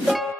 Bye.